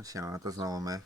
No siema, to znowu my.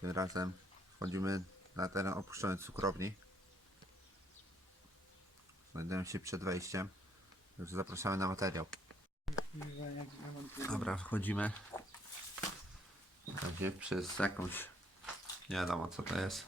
Tym razem wchodzimy na teren opuszczony cukrowni. Znajdujemy się przed wejściem. Także zapraszamy na materiał. Dobra, wchodzimy. Na przez jakąś... Nie wiadomo co to jest.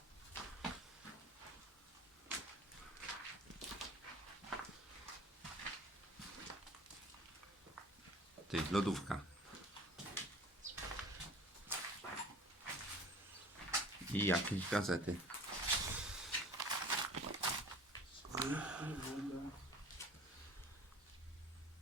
Ty, lodówka. I jakieś gazety.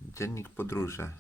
Dziennik podróży.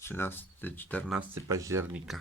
13-14 października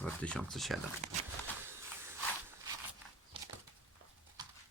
2007.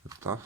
No To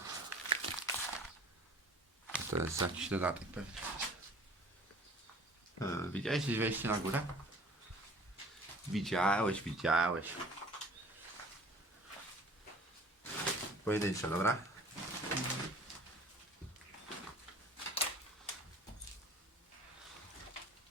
to jest jakiś dodatek pewnie. E, Widziałeś wejście na górę? Widziałeś, widziałeś. Pojedyncze, dobra?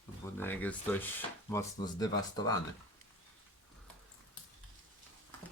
Budynek jest dość mocno zdewastowany.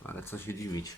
Ale co się dziwić?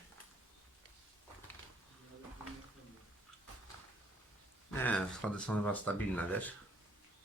Nie, schody są chyba stabilne, wiesz?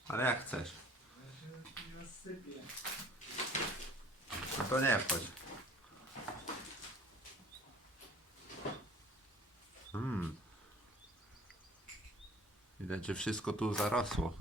Ale jak chcesz. No to nie wchodź. Hmm. Widać, że wszystko tu zarosło.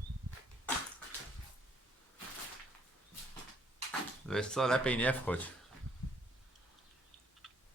Wiesz co, lepiej nie wchodź.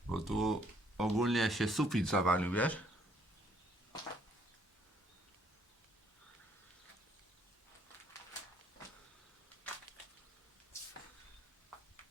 Bo tu ogólnie się sufit zawalił, wiesz?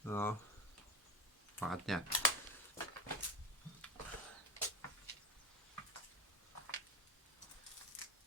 No. Ładnie.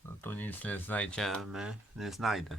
No tu nic nie znajdziemy. Nie znajdę.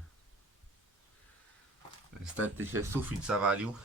Niestety się sufit zawalił.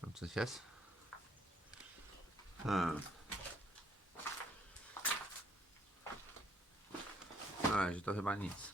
Tam coś jest? Hmm. Na razie to chyba nic.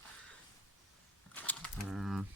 Mm,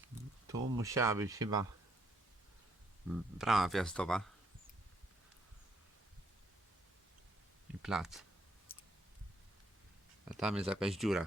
tu musiała być chyba brama wjazdowa i plac. A tam jest jakaś dziura.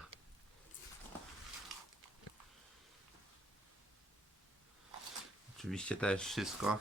Oczywiście też wszystko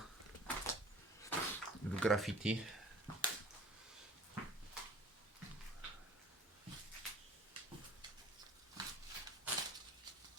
w graffiti.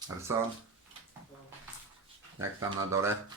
Arson? Jak tam na dole?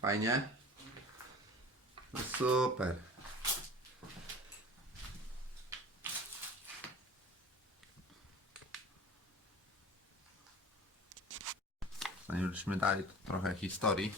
Fajnie? No super. Zanim żeśmy dali trochę historii,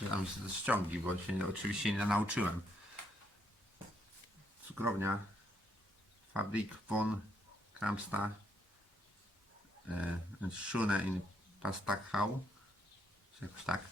dam się ze ściągi, bo się oczywiście nie nauczyłem. Cukrownia Fabrik von Kramsta e, Schune in Pastakau, czy jakoś tak.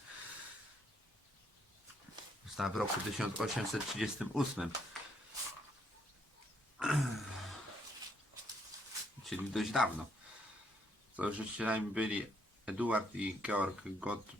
Powstała w roku 1838. Czyli dość dawno. Założycielami byli Eduard i Georg Gottlieb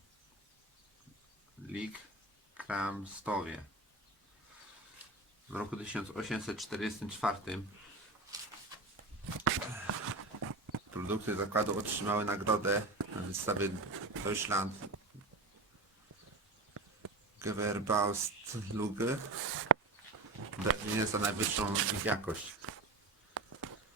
Kramstowie. W roku 1844 produkty zakładu otrzymały nagrodę na wystawie Deutschland Gewährbaustluge w Berlinie za najwyższą jakość.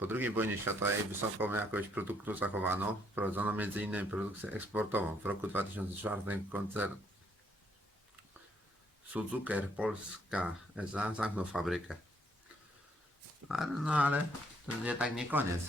Po II wojnie światowej wysoką jakość produktu zachowano. Wprowadzono m.in. produkcję eksportową. W roku 2004 koncern Suzuker Polska SA zamknął fabrykę. No ale to jednak nie koniec.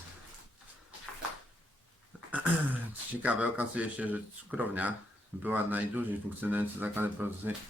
Co ciekawe, okazuje się, że cukrownia była najdłużej funkcjonującym zakładem produkcyjnym.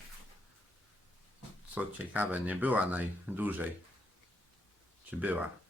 Co ciekawe, nie była najdłużej. Czy była?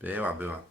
Była, była.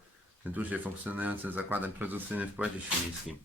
Najdłużej funkcjonującym zakładem produkcyjnym w powiecie świńskim.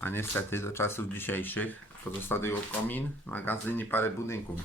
A niestety do czasów dzisiejszych pozostał tylko komin, magazyn i parę budynków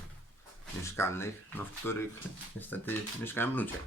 mieszkalnych, no w których niestety mieszkają ludzie.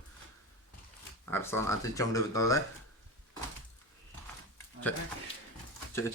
Arson, a ty ciągle w dole? Cze- Czy,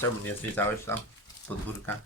czemu nie zwiedzałeś tam podwórka?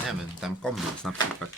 Nie wiem, tam kompleks na przykład.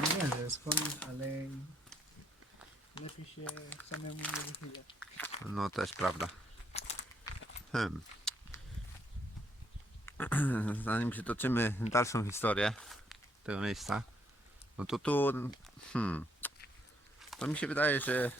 Nie, że jest koniec, ale lepiej się samemu nie wychylać. No też prawda. Hmm. Zanim się toczymy dalszą historię tego miejsca, no to tu, hmm, to mi się wydaje, że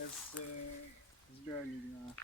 Jest e, zbiornik na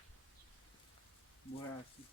buraki,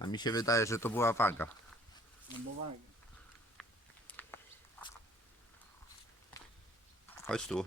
a mi się wydaje, że to była waga. no bo wagę. Chodź tu.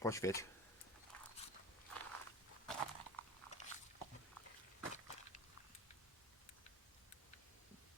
Poświeć.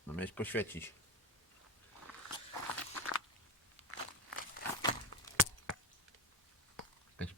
No miałeś poświecić.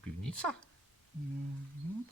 Piwnica? Mhm.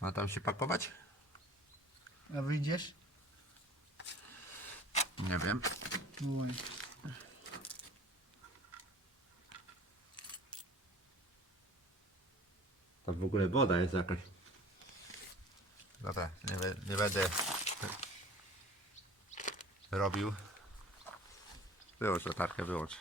Ma tam się pakować? A wyjdziesz? Nie wiem. Oj. Tam w ogóle woda jest jakaś. Dobra, nie, be- nie będę robił. Wyłącz latarkę, wyłącz.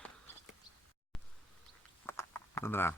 Dobra.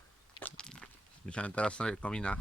Myślałem teraz sobie komina.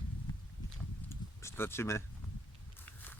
Przytoczymy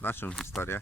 naszą historię.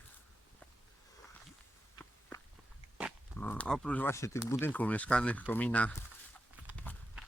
No, oprócz właśnie tych budynków mieszkalnych, komina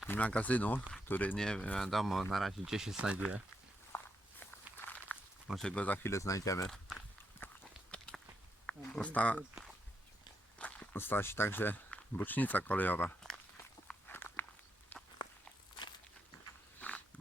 i magazynu, który nie wiadomo na razie gdzie się znajduje. Może go za chwilę znajdziemy. A bo Została- jest- Została się także bocznica kolejowa.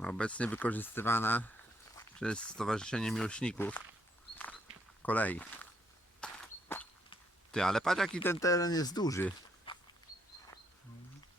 Obecnie wykorzystywana przez Stowarzyszenie Miłośników Kolei. Ty, ale patrz jaki ten teren jest duży.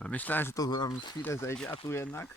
A myślałem, że to nam chwilę zejdzie, a tu jednak...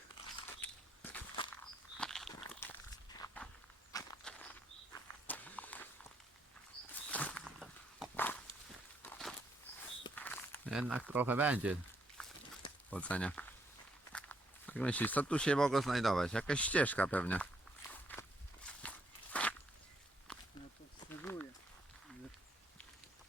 Jednak trochę będzie chodzenia. Jak myślisz, co tu się mogło znajdować? Jakaś ścieżka pewnie. No to wskazuje.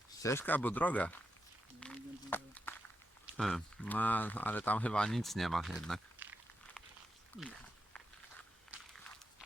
Ścieżka albo droga. Hmm, no, ale tam chyba nic nie ma jednak.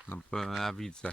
No ja widzę.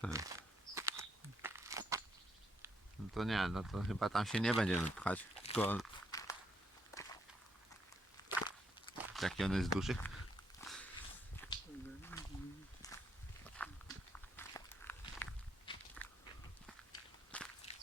Hmm. No to nie, no to chyba tam się nie będziemy pchać. Tylko... Jaki on jest duży?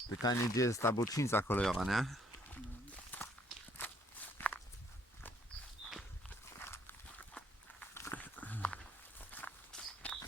Pytanie, gdzie jest ta bocznica kolejowa, nie?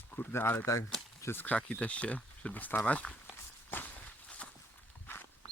Kurde, ale tak przez krzaki też się przedostawać.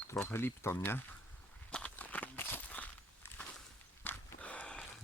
Trochę Lipton, nie?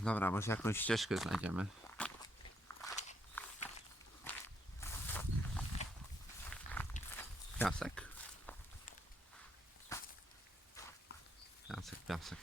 Dobra, może jakąś ścieżkę znajdziemy. Piasek. Piasek, piasek.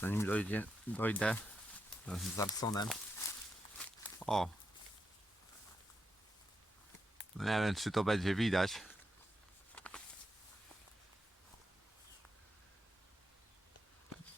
Zanim dojdzie, dojdę z Arsonem. O! No nie wiem, czy to będzie widać.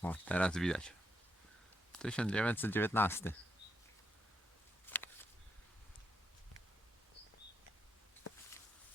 O, teraz widać. 1919.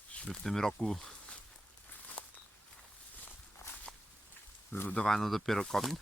Czy w tym roku wybudowano dopiero komin?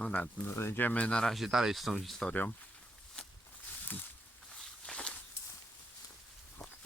Dobra, no na razie dalej z tą historią.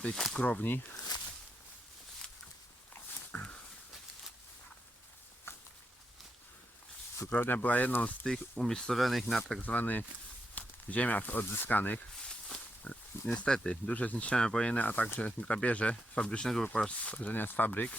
Tej cukrowni. Cukrownia była jedną z tych umiejscowionych na tak zwanych ziemiach odzyskanych. Niestety, duże zniszczenia wojenne, a także grabieże fabrycznego wyposażenia z fabryk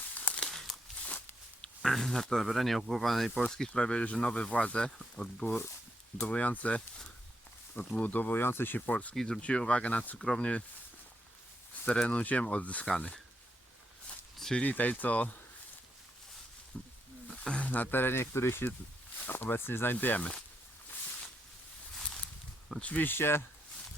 na terenie okupowanej Polski sprawiły, że nowe władze odbudowujące, odbudowujące się Polski zwróciły uwagę na cukrownię z terenu ziem odzyskanych. Czyli tej, co na terenie, który się obecnie znajdujemy. Oczywiście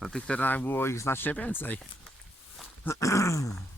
na tych terenach było ich znacznie więcej.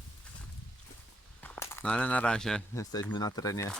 No ale na razie jesteśmy na terenie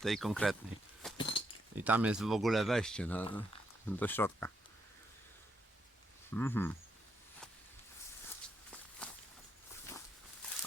tej konkretnej. I tam jest w ogóle wejście na, do środka. Mhm.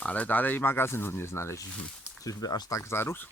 Ale dalej magazynu nie znaleźliśmy. Czyżby aż tak zarósł?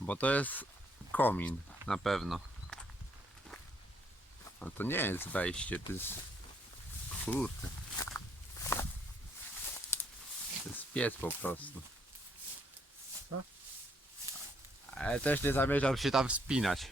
Bo to jest komin, na pewno. Ale to nie jest wejście, to jest... Kurde. Piec po prostu. Co? Ale też nie zamierzam się tam wspinać.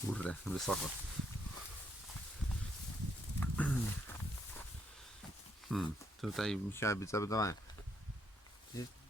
Kurde, wysoko. Hmm, tutaj musiała być zabudowane.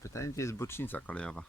Pytanie, gdzie jest bocznica kolejowa?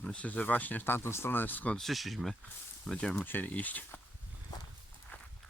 Myślę, że właśnie w tamtą stronę skąd przyszliśmy będziemy musieli iść.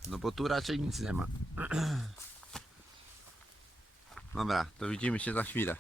No bo tu raczej nic nie ma. Dobra, to widzimy się za chwilę.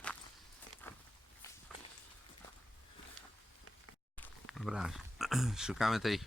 Dobra, szukamy tej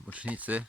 bocznicy.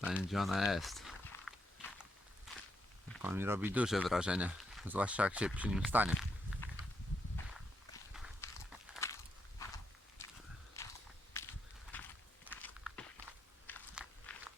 Pytanie, gdzie ona jest. On mi robi duże wrażenie, zwłaszcza jak się przy nim stanie.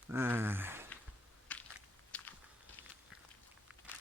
Ech.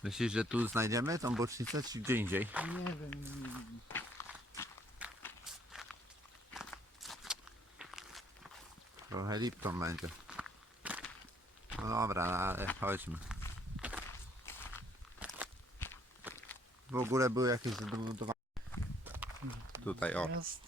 Myślisz, że tu znajdziemy tą bocznicę, czy gdzie indziej? Nie wiem. Trochę Lipton będzie. No dobra, ale chodźmy. W ogóle były jakieś zabudowania. Tutaj, o. Jest.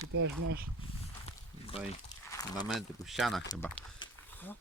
Tu też masz. Tutaj fundamenty po ścianach chyba. No.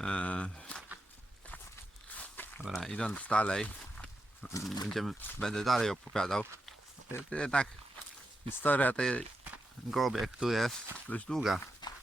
Eee. Dobra, idąc dalej, będziemy, będę dalej opowiadał. Jednak historia tej jak tu jest, dość długa.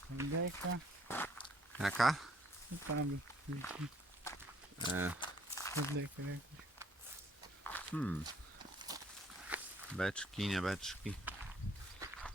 Deka. Jaka? I tam. Jakoś. hmm. Beczki, nie beczki.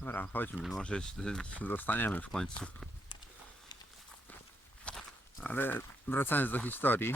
Dobra, chodźmy, może dostaniemy w końcu. Ale wracając do historii.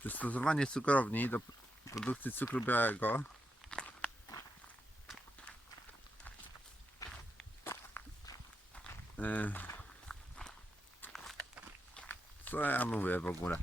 Przystosowanie cukrowni do produkcji cukru białego Co ja mówię w ogóle?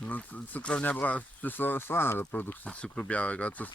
No, cukrownia była przystosowana do produkcji cukru białego, co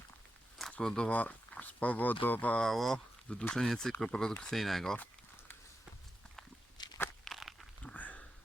spowodowa- spowodowało wydłużenie cyklu produkcyjnego.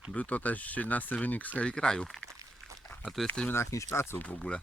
Był to też 17 wynik w skali kraju. A tu jesteśmy na jakimś placu w ogóle.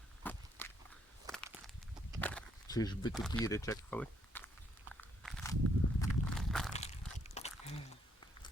Czyżby tu tiry czekały?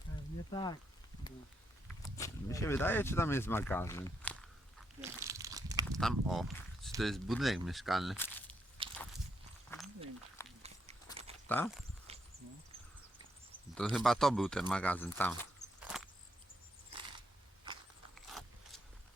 Pewnie tak. Mi się wydaje, czy tam jest magazyn. Tam o, czy to jest budynek mieszkalny? Tam? To chyba to był ten magazyn tam.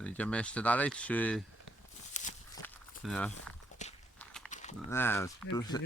Idziemy jeszcze dalej, czy... Nie. Nie, tu się-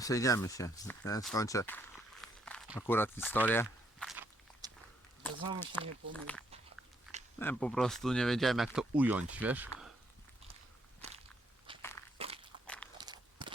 przejdziemy się. Ja skończę akurat historię. Znowu się nie. Nie, po prostu nie wiedziałem jak to ująć, wiesz?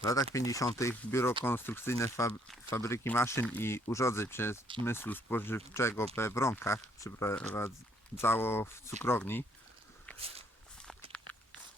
W latach 50. Biuro Konstrukcyjne Fab- Fabryki Maszyn i Urządzeń Przemysłu Spożywczego we Wronkach przeprowadzało w cukrowni.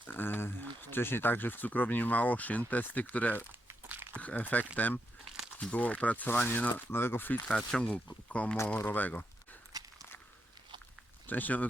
E, Wcześniej także w cukrowni Małoszyn testy, które efektem było opracowanie no, nowego filtra ciągu komorowego. Częścią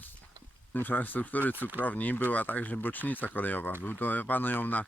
infrastruktury cukrowni była także bocznica kolejowa. Budowano ją na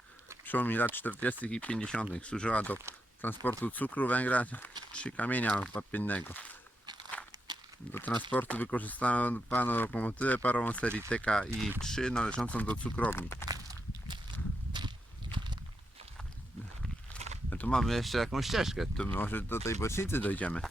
przełomie lat 40. i 50. Służyła do transportu cukru, węgla czy kamienia wapiennego. Do transportu wykorzystano lokomotywę parową serii TKI-3 należącą do cukrowni. A tu mamy jeszcze jakąś ścieżkę, to może do tej bocznicy dojdziemy.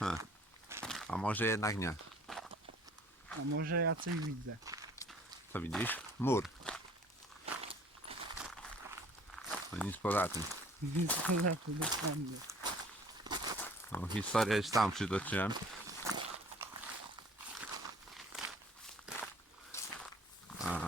Ha. A może jednak nie. A może ja coś widzę. Co widzisz? Mur. No nic poza tym. Nic poza tym dokładnie. O, historię już tam przytoczyłem. A,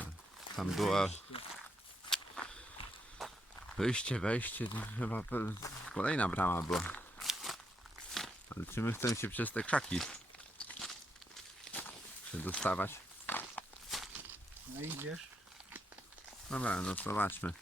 tam była wyjście, wejście, to chyba kolejna brama była. Czy my chcemy się przez te krzaki przedostawać? No idziesz. Dobra, no zobaczmy.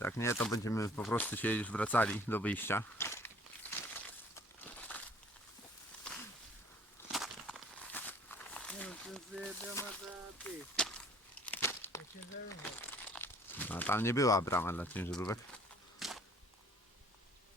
Jak nie, to będziemy po prostu się już wracali do wyjścia. Nie no, to jest brama dla tych. Dla ciężarówek. No, A tam nie była brama dla ciężarówek.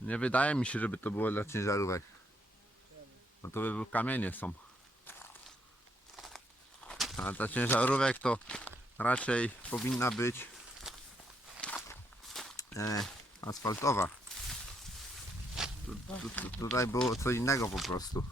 Nie wydaje mi się, żeby to było dla ciężarówek. No to by były kamienie są. A dla ciężarówek to raczej powinna być e, asfaltowa. Tu, tu, tu, tutaj było co innego po prostu.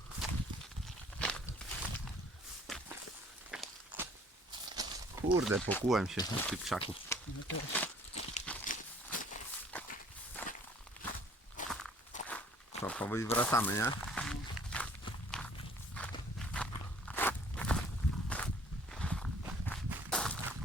Kurde, pokułem się od tych krzaków. No też. To powoli wracamy, nie?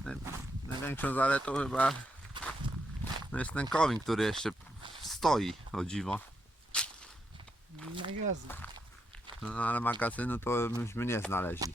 Naj- Największą zaletą chyba no jest ten komin, który jeszcze stoi, o dziwo. Magazyn. No ale magazynu to myśmy nie znaleźli.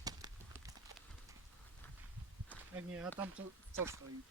Jak nie, a tam co, co stoi?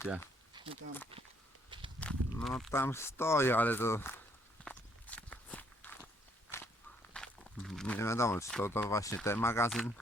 Gdzie? No tam. No tam stoi, ale to... Nie wiadomo, czy to, to właśnie ten magazyn.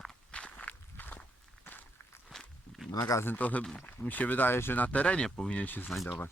Magazyn to chyba mi się wydaje, że na terenie powinien się znajdować.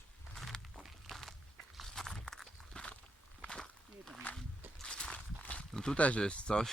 No tu też jest coś.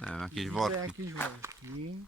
Nie wiem, jakieś Widzę worki. jakieś worki.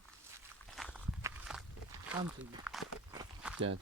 Gdzie?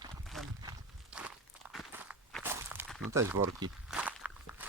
No też worki.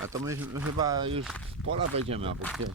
A to my chyba już w pola wejdziemy albo gdzieś.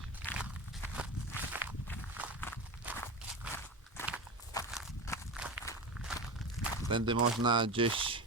Tędy można gdzieś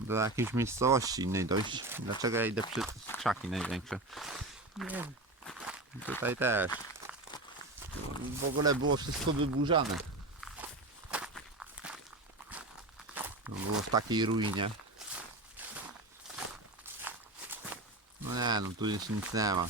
do jakiejś miejscowości innej dojść. Dlaczego ja idę przez krzaki największe? Nie wiem. Tutaj też. W ogóle było wszystko wyburzane. Było w takiej ruinie. No no tu już nic nie ma.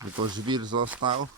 Tylko żwir został.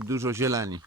Dużo zieleni.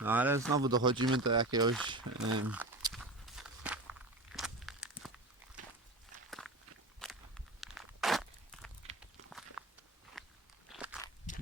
No ale znowu dochodzimy do jakiegoś em,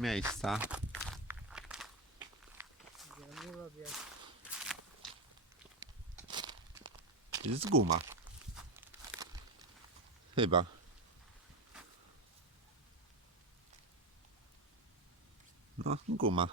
miejsca. Jest guma. Chyba. No, guma.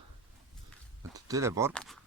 Tyle worków.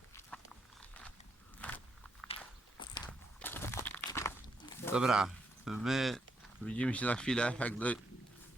Dobra, my widzimy się za chwilę, jak do,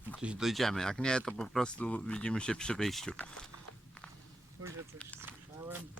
gdzieś dojdziemy. Jak nie, to po prostu widzimy się przy wyjściu. Pójdę coś słyszałem.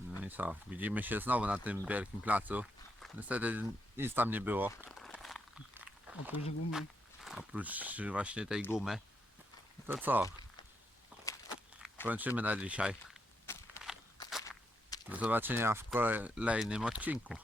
No i co, widzimy się znowu na tym wielkim placu. Niestety nic tam nie było, Oprócz gumy. oprócz właśnie tej gumy. To co? Kończymy na dzisiaj. Do zobaczenia w kolejnym odcinku.